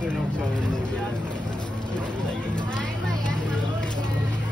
Thank you.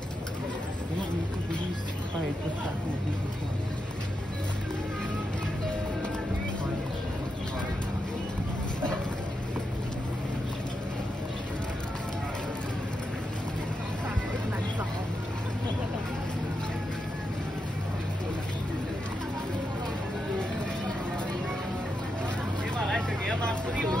You don't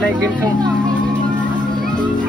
like dim sum?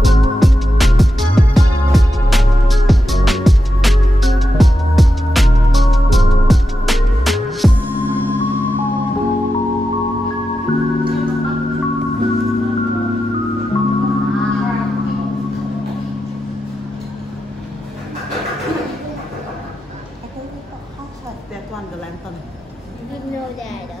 didn't know that.